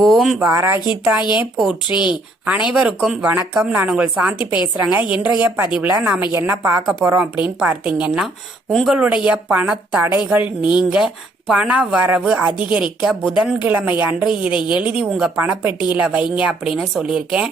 ஓம் வாராகித்தாயே போற்றி. அனைவருக்கும் வணக்கம். நான் உங்கள் சாந்தி பேசுகிறேங்க இன்றைய பதிவில் நாம் என்ன பார்க்க போகிறோம் அப்படின்னு பார்த்தீங்கன்னா உங்களுடைய பணத்தடைகள் நீங்க பண வரவு அதிகரிக்க புதன்கிழமை அன்று இதை எழுதி உங்கள் பணப்பெட்டியில் வைங்க அப்படின்னு சொல்லியிருக்கேன்.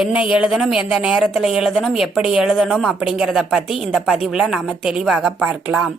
என்ன எழுதணும் எந்த நேரத்தில் எழுதணும் எப்படி எழுதணும் அப்படிங்கிறத பற்றி இந்த பதிவில் நாம் தெளிவாக பார்க்கலாம்.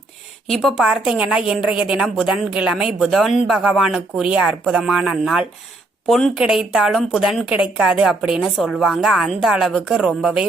இப்போ பார்த்தீங்கன்னா இன்றைய தினம் புதன்கிழமை புதன் பகவானுக்குரிய அற்புதமான நாள். பொன் கிடைத்தாலும் புதன் கிடைக்காது அப்படின்னு சொல்லுவாங்க. அந்த அளவுக்கு ரொம்பவே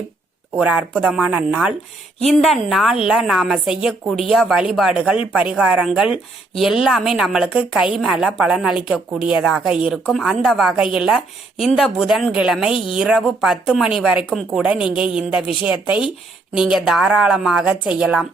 ஒரு அற்புதமான நாள். இந்த நாளில் நாம் செய்யக்கூடிய வழிபாடுகள் பரிகாரங்கள் எல்லாமே நம்மளுக்கு கை மேலே பலனளிக்கக்கூடியதாக இருக்கும். அந்த வகையில் இந்த புதன்கிழமை இரவு பத்து மணி வரைக்கும் கூட நீங்கள் இந்த விஷயத்தை நீங்கள் தாராளமாக செய்யலாம்.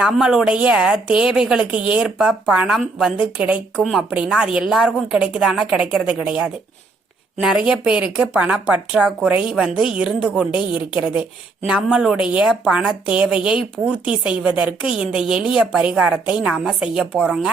நம்மளுடைய தேவைகளுக்கு ஏற்ப பணம் வந்து கிடைக்கும் அப்படின்னா அது எல்லாருக்கும் கிடைக்குதானா கிடைக்கிறது கிடையாது. நிறைய பேருக்கு பண பற்றாக்குறை வந்து இருந்து கொண்டே இருக்கிறது. நம்மளுடைய பண தேவையை பூர்த்தி செய்வதற்கு இந்த எளிய பரிகாரத்தை நாம் செய்ய போகிறோங்க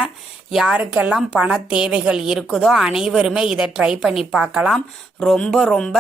யாருக்கெல்லாம் பண தேவைகள் இருக்குதோ அனைவருமே இதை ட்ரை பண்ணி பார்க்கலாம். ரொம்ப ரொம்ப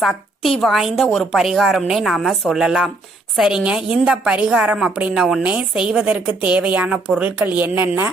சக் சக்தி வாய்ந்த ஒரு பரிகாரம்னே நாம் சொல்லலாம். சரிங்க. இந்த பரிகாரம் அப்படின்ன உடனே செய்வதற்கு தேவையான பொருட்கள் என்னென்ன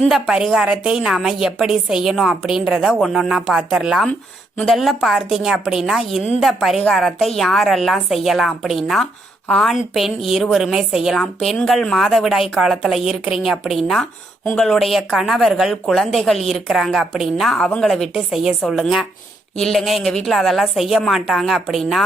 இந்த பரிகாரத்தை நாம் எப்படி செய்யணும் அப்படின்றத ஒன்றொன்னா பார்த்துடலாம் முதல்ல பார்த்தீங்க அப்படின்னா இந்த பரிகாரத்தை யாரெல்லாம் செய்யலாம் அப்படின்னா ஆண் பெண் இருவருமே செய்யலாம். பெண்கள் மாதவிடாய் காலத்தில் இருக்கிறீங்க அப்படின்னா உங்களுடைய கணவர்கள் குழந்தைகள் இருக்கிறாங்க அப்படின்னா அவங்கள விட்டு செய்ய சொல்லுங்கள் இல்லைங்க எங்கள் வீட்டில் அதெல்லாம் செய்ய மாட்டாங்க அப்படின்னா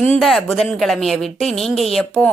இந்த புதன்கிழமையை விட்டு நீங்கள் எப்போ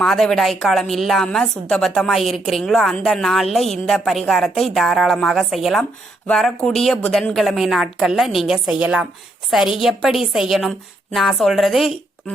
மாதவிடாய் காலம் இல்லாமல் சுத்தபத்தமாக இருக்கிறீங்களோ அந்த நாளில் இந்த பரிகாரத்தை தாராளமாக செய்யலாம். வரக்கூடிய புதன்கிழமை நாட்களில் நீங்கள் செய்யலாம். சரி எப்படி செய்யணும்? நான் சொல்கிறது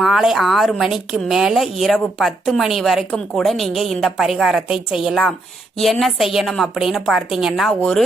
மாலை ஆறு மணிக்கு மேலே இரவு பத்து மணி வரைக்கும் கூட நீங்கள் இந்த பரிகாரத்தை செய்யலாம். என்ன செய்யணும் அப்படின்னு பார்த்தீங்கன்னா ஒரு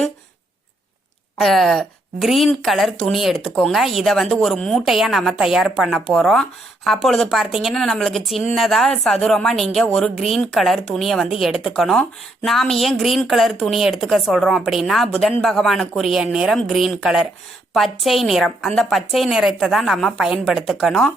கிரீன் கலர் துணி எடுத்துக்கோங்க. இதை வந்து ஒரு மூட்டையாக நம்ம தயார் பண்ண போகிறோம் அப்பொழுது பார்த்தீங்கன்னா நம்மளுக்கு சின்னதாக சதுரமாக நீங்கள் ஒரு க்ரீன் கலர் துணியை வந்து எடுத்துக்கணும். நாம் ஏன் கிரீன் கலர் துணி எடுத்துக்க சொல்கிறோம் அப்படின்னா புதன் பகவானுக்குரிய நிறம் க்ரீன் கலர் பச்சை நிறம். அந்த பச்சை நிறத்தை தான் நம்ம பயன்படுத்திக்கணும்.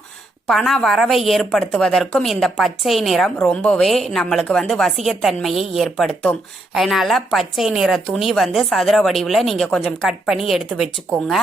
பண வரவை ஏற்படுத்துவதற்கும் இந்த பச்சை நிறம் ரொம்பவே நம்மளுக்கு வந்து வசிகத்தன்மையை ஏற்படுத்தும். அதனால் பச்சை நிற துணி வந்து சதுர வடிவில் நீங்கள் கொஞ்சம் கட் பண்ணி எடுத்து வச்சுக்கோங்க.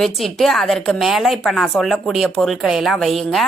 வச்சுட்டு அதற்கு மேலே இப்போ நான் சொல்லக்கூடிய பொருட்களை எல்லாம் வையுங்க.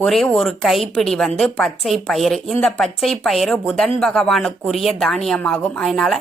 ஒரே ஒரு கைப்பிடி வந்து பச்சை பயிறு. இந்த பச்சை பயிறு புதன் பகவானுக்குரிய தானியமாகும். அதனால்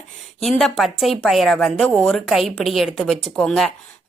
இந்த பச்சை பயிரை வந்து ஒரு கைப்பிடி எடுத்து வச்சுக்கோங்க.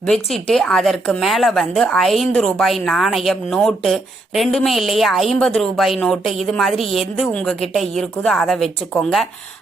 வச்சுட்டு அதற்கு மேலே வந்து ஐந்து ரூபாய் நாணயம் நோட்டு ரெண்டுமே இல்லையே ஐம்பது ரூபாய் நோட்டு இது மாதிரி எது உங்ககிட்ட இருக்குதோ அதை வச்சுக்கோங்க.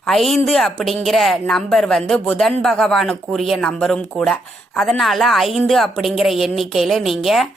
ஐந்து அப்படிங்கிற நம்பர் வந்து புதன் பகவானுக்குரிய நம்பரும் கூட. அதனால் ஐந்து அப்படிங்கிற எண்ணிக்கையில் நீங்கள்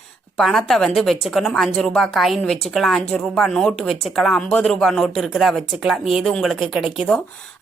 பணத்தை வந்து வச்சுக்கணும். அஞ்சு ரூபா காயின் வச்சுக்கலாம். அஞ்சு ரூபா நோட்டு வச்சுக்கலாம். ஐம்பது ரூபா நோட்டு இருக்குதா வச்சுக்கலாம். எது உங்களுக்கு கிடைக்குதோ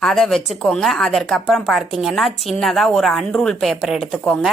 அதை வச்சுக்கோங்க. அதற்கப்புறம் பார்த்தீங்கன்னா சின்னதாக ஒரு அன்ரூல் பேப்பர் எடுத்துக்கோங்க.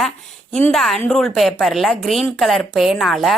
இந்த அன்ரூல் பேப்பரில் க்ரீன் கலர் பேனால்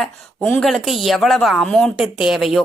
உங்களுக்கு எவ்வளவு அமௌண்ட்டு தேவையோ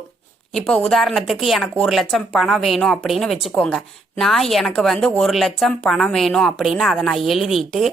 இப்போ உதாரணத்துக்கு எனக்கு ஒரு லட்சம் பணம் வேணும் அப்படின்னு வச்சுக்கோங்க. நான் எனக்கு வந்து ஒரு லட்சம் பணம் வேணும் அப்படின்னு அதை நான் எழுதிட்டு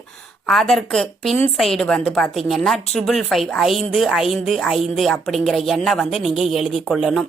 அதற்கு பின் சைடு வந்து பார்த்தீங்கன்னா ட்ரிபிள் ஃபைவ் ஐந்து ஐந்து ஐந்து அப்படிங்கிற எண்ணை வந்து நீங்கள் எழுதி கொள்ளணும்.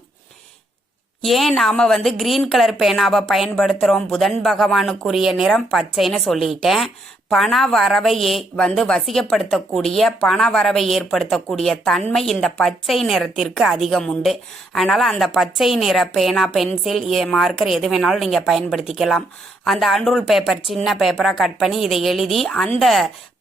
ஏன் நாம் வந்து கிரீன் கலர் பேனாவை பயன்படுத்துகிறோம் புதன் பகவானுக்குரிய நிறம் பச்சைன்னு சொல்லிட்டேன். பண வரவை வந்து வசிக்கப்படுத்தக்கூடிய பண வரவை ஏற்படுத்தக்கூடிய தன்மை இந்த பச்சை நிறத்திற்கு அதிகம் உண்டு. அதனால் அந்த பச்சை நிற பேனா பென்சில் மார்க்கர் எது வேணாலும் நீங்கள் பயன்படுத்திக்கலாம். அந்த அன்ரூல் பேப்பர் சின்ன பேப்பராக கட் பண்ணி இதை எழுதி அந்த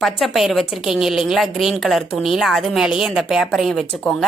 பச்சை பயிர் வச்சுருக்கீங்க இல்லைங்களா? க்ரீன் கலர் துணியில் அது மேலேயே இந்த பேப்பரையும் வச்சுக்கோங்க.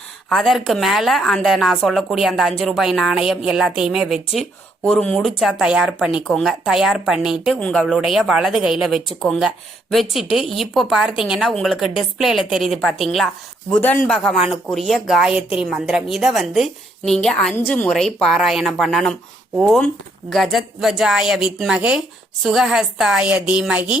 அதற்கு மேலே அந்த நான் சொல்லக்கூடிய அந்த அஞ்சு ரூபாய் நாணயம் எல்லாத்தையுமே வச்சு ஒரு முடிச்சா தயார் பண்ணிக்கோங்க. தயார் பண்ணிட்டு உங்களுடைய வலது கையில் வச்சுக்கோங்க. வச்சுட்டு இப்போ பார்த்தீங்கன்னா உங்களுக்கு டிஸ்பிளேல தெரியுது பார்த்தீங்களா? புதன் பகவானுக்குரிய காயத்ரி மந்திரம். இதை வந்து நீங்கள் அஞ்சு முறை பாராயணம் பண்ணணும். ஓம் கஜத்வஜாய வித்மகே சுகஹஸ்தாய தீமகி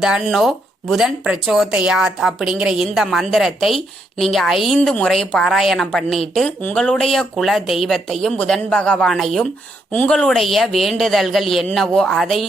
தன்னோ புதன் பிரச்சோதயாத் அப்படிங்கிற இந்த மந்திரத்தை நீங்கள் ஐந்து முறை பாராயணம் பண்ணிட்டு உங்களுடைய குல தெய்வத்தையும் புதன் பகவானையும் உங்களுடைய வேண்டுதல்கள் என்னவோ அதை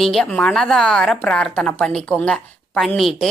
நீங்கள் மனதார பிரார்த்தனை பண்ணிக்கோங்க. பண்ணிட்டு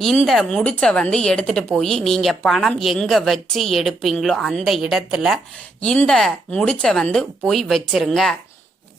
இந்த முடிச்ச வந்து எடுத்துட்டு போய் நீங்க பணம் எங்க வச்சு எடுப்பீங்களோ அந்த இடத்துல இந்த முடிச்ச வந்து போய் வச்சிருங்க.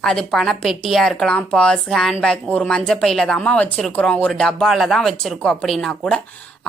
அது பணப்பெட்டியாக இருக்கலாம் பர்ஸ் ஹேண்ட்பேக் ஒரு மஞ்சப்பையில் தாம்மா வச்சுருக்குறோம் ஒரு டப்பாவில் தான் வச்சுருக்கோம் அப்படின்னா கூட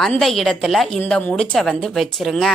அந்த இடத்துல இந்த முடிச்சை வந்து வச்சிருங்க.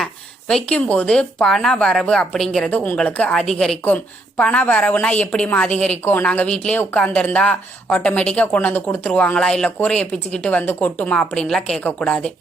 வைக்கும்போது பண வரவு அப்படிங்கிறது உங்களுக்கு அதிகரிக்கும். பண வரவுனா எப்படிம்மா அதிகரிக்கும்? நாங்கள் வீட்டிலேயே உட்காந்துருந்தா ஆட்டோமேட்டிக்காக கொண்டு வந்து கொடுத்துருவாங்களா? இல்லை கூரையை பிச்சுக்கிட்டு வந்து கொட்டுமா? அப்படின்லாம் கேட்கக்கூடாது.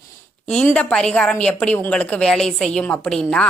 இந்த பரிகாரம் எப்படி உங்களுக்கு வேலை செய்யும் அப்படின்னா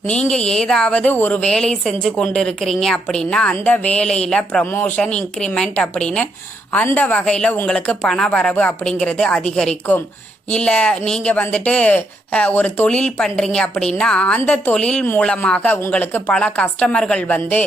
நீங்க ஏதாவது ஒரு வேலை செஞ்சு கொண்டு இருக்கிறீங்க அப்படின்னா அந்த வேலையில ப்ரமோஷன் இன்க்ரிமெண்ட் அப்படின்னு அந்த வகையில உங்களுக்கு பண வரவு அப்படிங்கிறது அதிகரிக்கும். இல்ல நீங்க வந்துட்டு ஒரு தொழில் பண்றீங்க அப்படின்னா அந்த தொழில் மூலமாக உங்களுக்கு பல கஸ்டமர்கள் வந்து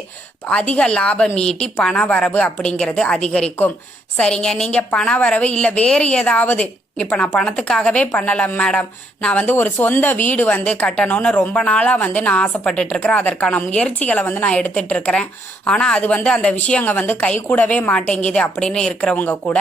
அதிக லாபம் ஈட்டி பண வரவு அப்படிங்கிறது அதிகரிக்கும். சரிங்க நீங்க பண வரவு இல்ல வேறு ஏதாவது இப்போ நான் பணத்துக்காகவே பண்ணலை மேடம் நான் வந்து ஒரு சொந்த வீடு வந்து கட்டணும்னு ரொம்ப நாளாக வந்து நான் ஆசைப்பட்டுட்டு இருக்கிறேன். அதற்கான முயற்சிகளை வந்து நான் எடுத்துட்டு இருக்கிறேன். ஆனால் அது வந்து அந்த விஷயங்க வந்து கை கூடவே மாட்டேங்குது அப்படின்னு இருக்கிறவங்க கூட.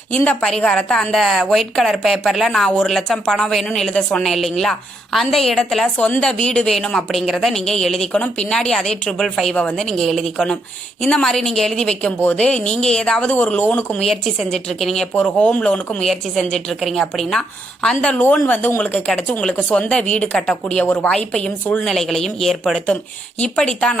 இந்த பரிகாரத்தை அந்த ஒயிட் கலர் பேப்பரில் நான் ஒரு லட்சம் பணம் வேணும்னு எழுத சொன்னேன் இல்லைங்களா? அந்த இடத்துல சொந்த வீடு வேணும் அப்படிங்கிறத நீங்கள் எழுதிக்கணும். பின்னாடி அதே ட்ரிபிள் ஃபைவை வந்து நீங்கள் எழுதிக்கணும். இந்த மாதிரி நீங்கள் எழுதி வைக்கும்போது நீங்கள் ஏதாவது ஒரு லோனுக்கு முயற்சி செஞ்சுட்டு இருக்கீங்க இப்போ ஒரு ஹோம் லோனுக்கு முயற்சி செஞ்சுட்டு இருக்கிறீங்க. அப்படின்னா அந்த லோன் வந்து உங்களுக்கு கிடைச்சி உங்களுக்கு சொந்த வீடு கட்டக்கூடிய ஒரு வாய்ப்பையும் சூழ்நிலைகளையும் ஏற்படுத்தும். இப்படித்தான்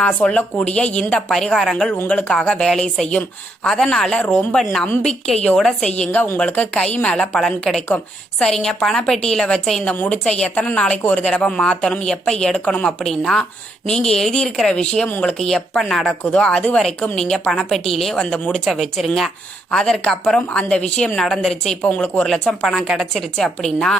நான் சொல்லக்கூடிய இந்த பரிகாரங்கள் உங்களுக்காக வேலை செய்யும். அதனால ரொம்ப நம்பிக்கையோட செய்யுங்க. உங்களுக்கு கை மேல பலன் கிடைக்கும். சரிங்க பணப்பெட்டியில வச்ச இந்த முடிச்ச எத்தனை நாளைக்கு ஒரு தடவை மாத்தணும் எப்ப எடுக்கணும் அப்படின்னா நீங்க எழுதியிருக்கிற விஷயம் உங்களுக்கு எப்ப நடக்குதோ அது வரைக்கும் நீங்க பணப்பெட்டியிலே அந்த முடிச்ச வச்சிருங்க. அதற்கப்புறம் அந்த விஷயம் நடந்துருச்சு இப்போ உங்களுக்கு ஒரு லட்சம் பணம் கிடைச்சிருச்சு அப்படின்னா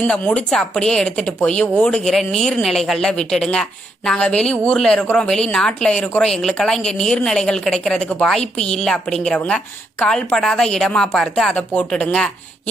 இந்த முடிச்ச அப்படியே எடுத்துட்டு போய் ஓடுகிற நீர்நிலைகளில் விட்டுடுங்க. நாங்கள் வெளி ஊரில் இருக்கிறோம் வெளிநாட்டில் இருக்கிறோம் எங்களுக்கெல்லாம் இங்கே நீர்நிலைகள் கிடைக்கிறதுக்கு வாய்ப்பு இல்லை அப்படிங்கிறவங்க கால்படாத இடமா பார்த்து அதை போட்டுடுங்க.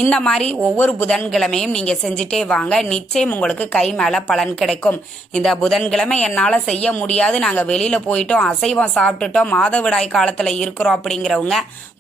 இந்த மாதிரி ஒவ்வொரு புதன்கிழமையும் நீங்கள் செஞ்சுட்டே வாங்க. நிச்சயம் உங்களுக்கு கை மேலே பலன் கிடைக்கும். இந்த புதன்கிழமை என்னால் செய்ய முடியாது. நாங்கள் வெளியில் போயிட்டோம் அசைவம் சாப்பிட்டுட்டோம் மாதவிடாய் காலத்தில் இருக்கிறோம் அப்படிங்கிறவங்க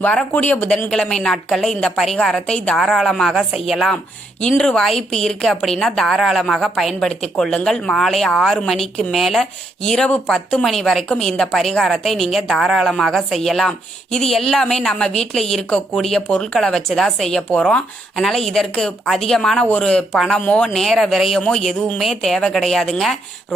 வரக்கூடிய புதன்கிழமை நாட்களில் இந்த பரிகாரத்தை தாராளமாக செய்யலாம். இன்று வாய்ப்பு இருக்கு அப்படின்னா தாராளமாக பயன்படுத்தி கொள்ளுங்கள். மாலை ஆறு மணிக்கு மேல இரவு பத்து மணி வரைக்கும் இந்த பரிகாரத்தை நீங்க தாராளமாக செய்யலாம். இது எல்லாமே நம்ம வீட்டில் இருக்கக்கூடிய பொருட்களை வச்சு தான் செய்ய போறோம். அதனால இதற்கு அதிகமான ஒரு பணமோ நேர விரயமோ எதுவுமே தேவை கிடையாதுங்க.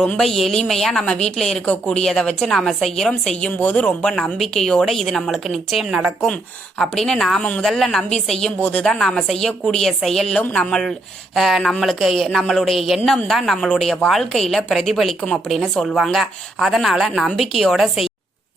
ரொம்ப எளிமையா நம்ம வீட்டில் இருக்கக்கூடியதை வச்சு நாம செய்கிறோம் செய்யும் போது ரொம்ப நம்பிக்கையோட இது நம்மளுக்கு நிச்சயம் நடக்கும். அப்படின்னு நாம முதல்ல நம்பி செய்யும் போது தான் நாம செய்யக்கூடிய செயலும் நம்ம நம்மளுக்கு நம்மளுடைய எண்ணம் தான் நம்மளுடைய வாழ்க்கையில பிரதிபலிக்கும் அப்படின்னு சொல்லுவாங்க அதனால நம்பிக்கையோட செய்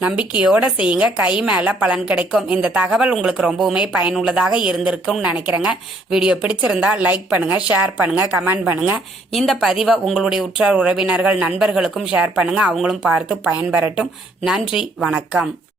நம்பிக்கையோட செய்யுங்க. கை மேல பலன் கிடைக்கும். இந்த தகவல் உங்களுக்கு ரொம்பவுமே பயனுள்ளதாக இருந்திருக்கும்னு நினைக்கிறேங்க. வீடியோ பிடிச்சிருந்தா லைக் பண்ணுங்க ஷேர் பண்ணுங்க கமெண்ட் பண்ணுங்க. இந்த பதிவை உங்களுடைய உற்றார் உறவினர்கள் நண்பர்களுக்கும் ஷேர் பண்ணுங்க. அவங்களும் பார்த்து பயன்பெறட்டும். நன்றி வணக்கம்.